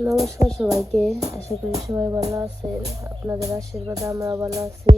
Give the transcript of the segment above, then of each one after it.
নমস্কার সবাইকে। আশা করি সবাই ভালো আছেন। আপনাদের আশীর্বাদে আমরা ভালো আছি।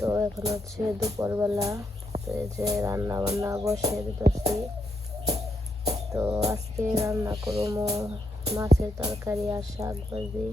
তো এখন হচ্ছে দুপুরবেলা। তো এই যে রান্না বান্না বসে দিতেছি তো আজকে রান্না করব মাছের তরকারি আর শাক ভাজি।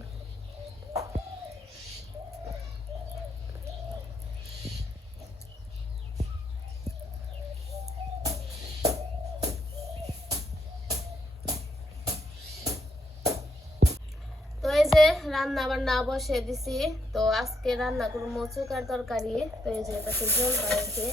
রান্না বান্না বসে দিছি। তো আজকে রান্না করব চুকার তরকারি। তো এই যে এটাতে জল পাইছে।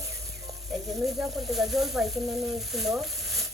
এই যে মির্জাপুর থেকে জল পাই কিনে নিয়েছিল।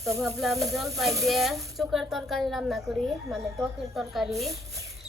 তো ভাবলাম জল পাই দিয়ে চুকার তরকারি রান্না করি মানে টকের তরকারি।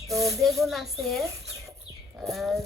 তো বেগুন আছে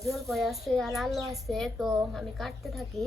জলপাই আছে আর আলু আছে। তো আমি কাটতে থাকি।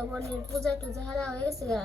অবনীর পূজা টুজা হারা হয়ে গেছে গা।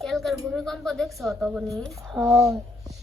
কালকার ভূমিকম্প দেখছ তবনি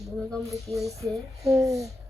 ভূমিকম্প কি হয়েছে? হয়েছে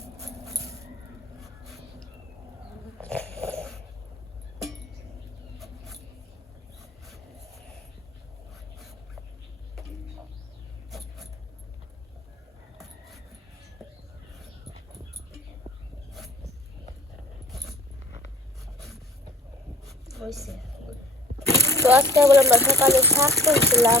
তো আজকে আবার আমরা সকালে শাক করছিলাম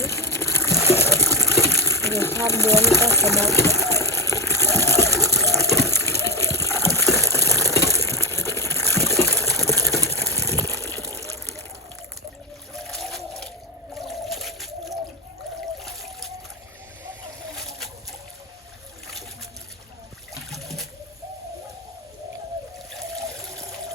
শাক দিয়ে আমি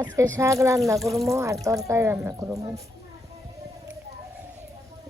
আজকে শাক রান্না করব আর তরকারি রান্না করব।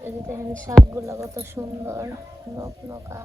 এই যে দেখেন শাকগুলো কত সুন্দর নক নকা।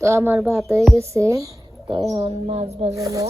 তো আমার ভাত হয়ে গেছে, তো এখন মাছ ভাজাবো।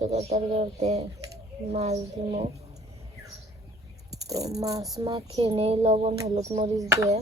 চোখের তরকারিতে মাছ দিব। তো মাছ মাখিয়ে নেই লবণ, হলুদ মরিচ দিয়ে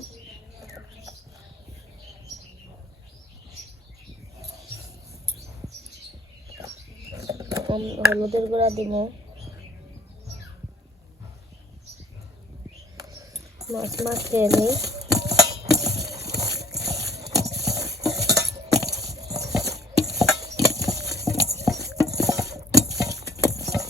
হলুদের গুঁড়া দিব। মাছ মাখিয়ে নিই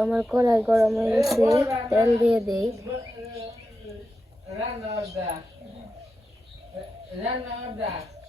আমার কড়াই গরম হয়ে গেছে তেল দিয়ে দেই। তো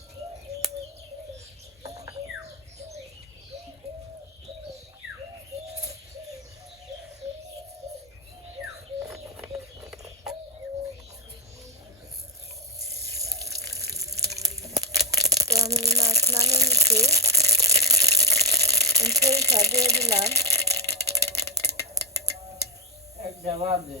বাজে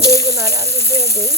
বেগুন আর আলু দিয়ে দিই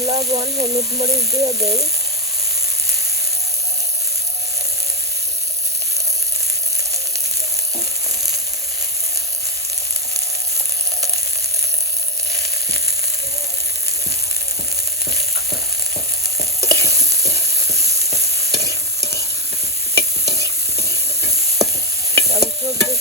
লবণ হলুদ মরিচ দিয়ে দেয়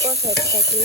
কষাইতে থাকি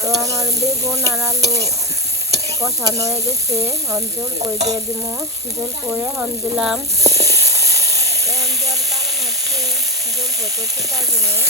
তো আমার বেগুন আর আলু কষানো হয়ে গেছে। জল করে দিয়ে দিব জল করে এখন দিলাম। এখন জল কারণ হচ্ছে জল করতে চিটার জিনিস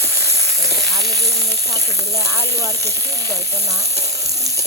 তো আলু বেগুনের সাথে দিলে আলু আর কি সিদ্ধ হইতো না।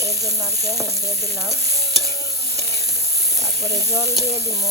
এর জন্য আর কি এখন দিয়ে দিলাম। তারপরে জল দিয়ে দিব।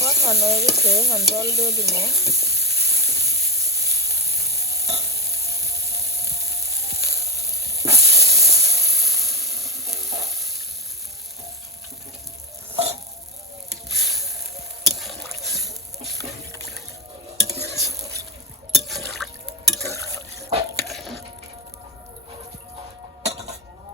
কষানো হয়ে গেছে এখন জল দিয়ে দিব।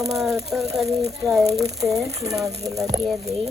আমার তরকারি প্রায় হয়ে গেছে, মাছগুলো দিয়ে দিই।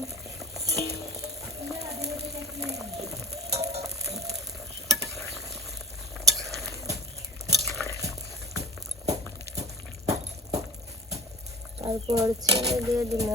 তারপর চিনি দিয়ে দিব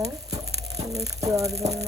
মিষ্টি জন্য।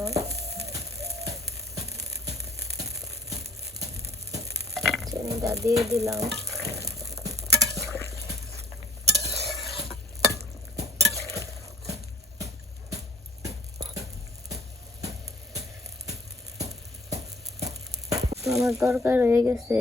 চিনিটা দিয়ে দিলাম তো আমার তরকারি হয়ে গেছে।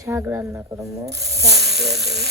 শাক রান্না করব। শাক দিয়ে দিই।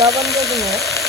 লবণ দিয়ে দিব।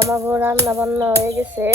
আমাকে রান্না বান্না হয়ে গেছে।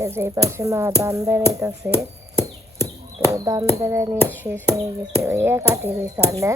এই যে পাশে মা দান বেড়াইতেছে। তো দান বেড়ানি শেষ হয়ে গেছে। ওই এক আটি রয়েছে আর না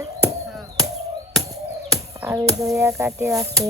আর ওই যে এক আটি আছে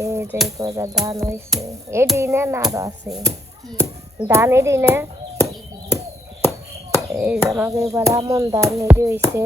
এই যে কয়টা দান হয়েছে এডি না না আরও আছে দান এডি না? এই আমাকে এবার আমন ধান এডি হয়েছে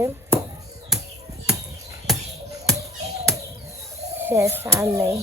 শেষ আর নেই।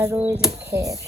আর ওই যে ক্ষেত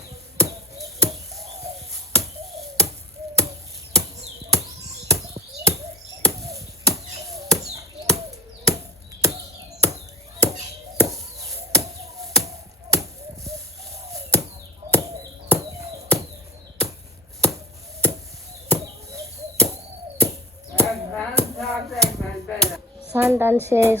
টান শেষ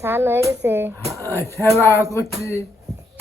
সান হয়ে গেছে। সেবা করছি।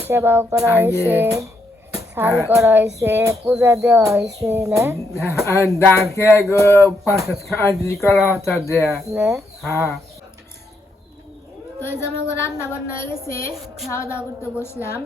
সেবাও করা হয়েছে। স্নান করা হয়েছে পূজা দেওয়া হয়েছে না? ডাকে পাশে কাজি করা হতো দেয়া। হ্যাঁ। তো এই আমাকে রান্না বান্না হয়ে গেছে খাওয়া দাওয়া করতে বসলাম।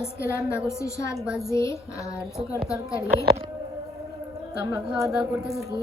আজকে রান্না করছি শাক ভাজি আর চোখার তরকারি। তো আমরা খাওয়া দাওয়া করতে থাকি।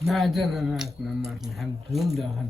না এটা না না না মাছ না হ্যাঁ জল দাও হ্যাঁ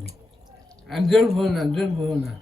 আর জ্বলবো না জ্বলবো না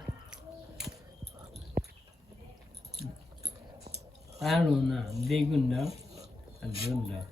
আলু না বেগুন দাও আর জল দাও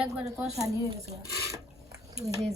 একবারে কষা নিয়ে গেছে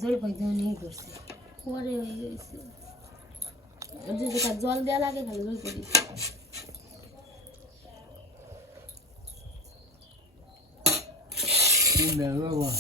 জল পাই দিয়ে নিয়ে করছে পরে হয়ে গেছে জল দেওয়া লাগে খালি জল করি বাবা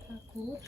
ঠাকুর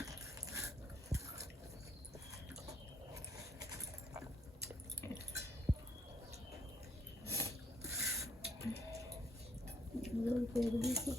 জল করে দিচ্ছি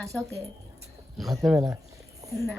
আসকে ভাত নেবে না না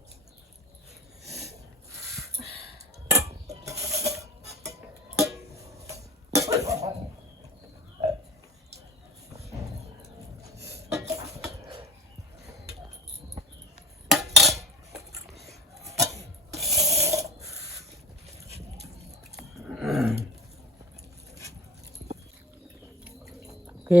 কে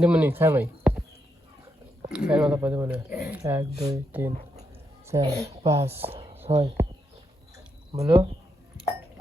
দেমনি খাই ভাই খাই মাথা পাতে মানে এক, দুই, তিন চার পাঁচ, ছয়। বলো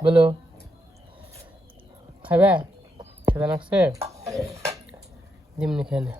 বলো। খাইবে? খেতে লাগছে? দিমনি খাই না।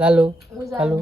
লালু লালু।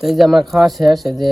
তো এই যে আমার খাওয়া শেষ, এই যে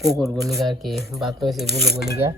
পুকুর গনিকা আর কি ভাত হয়েছে বুলু গনিকা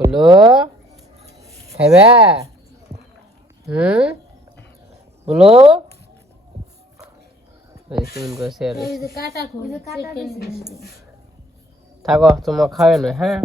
বলো। খাইবে? হুম? বলো। থাকো তোমার খাবে না হ্যাঁ?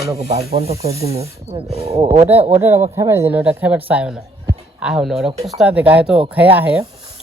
অনেক বাঘ বন্ধ করে দিন ওটা ওটার আবার খেবার দিন ওটা খেবার চাইও না। আহ না ওটা খুঁজতে গায়ে তো খেয়ে আহে।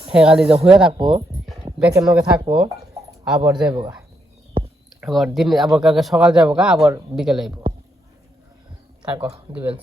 খেয়ে গালি যে হয়ে থাকব বেকের নগে থাকব আবার যাব গা। আবার দিন আবার কালকে সকাল যাব গা আবার বিকেলে আইবো। থাকো দিবেন।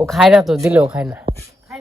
ও খায় না তো দিলেও খায় না। খাই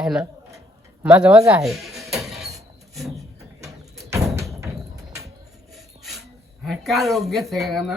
আহে না। মাঝে মাঝে আহে। হ্যাঁ কালো গেছে না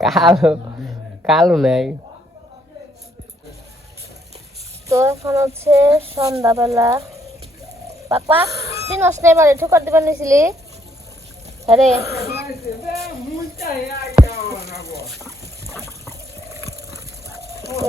কালো কালো নাই। তো এখন হচ্ছে সন্ধ্যাবেলা। পাপা তুই নষ্ট এবারে ঠুকার দিবার নিছিলি? আরে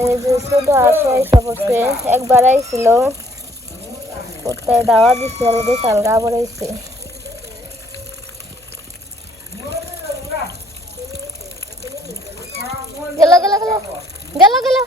এই যে ছোট আসো এসে পড়ছে একবার আইছিল ফুটকায় দাওয়া দিচ্ছে আর ওদের সালগা আবার গেল গেল গেল গেল গেল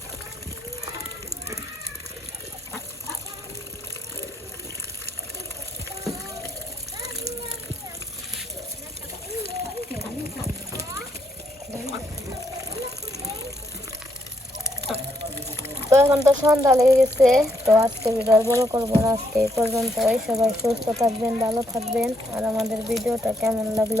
তো এখন তো সন্ধ্যা লেগে গেছে, তো আজকে ভিডিও বড় করব না। আজকে এই পর্যন্তই। সবাই সুস্থ থাকবেন, ভালো থাকবেন। আর আমাদের ভিডিওটা কেমন লাগল,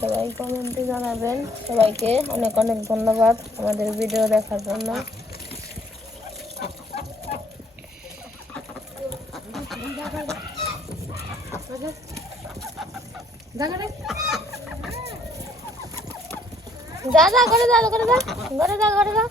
সবাই কমেন্টে জানাবেন। সবাইকে অনেক অনেক ধন্যবাদ আমাদের ভিডিও দেখার জন্য। যা করে যা করে যা করে যা করে যা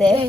দেখ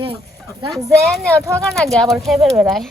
জেনে ঠকা না গে, আবার খেয়ে বেড়ায়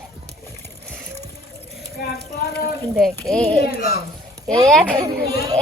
দেখ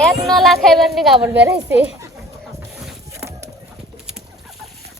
এক নলা খাইবার নিকে আবার বেড়াইছে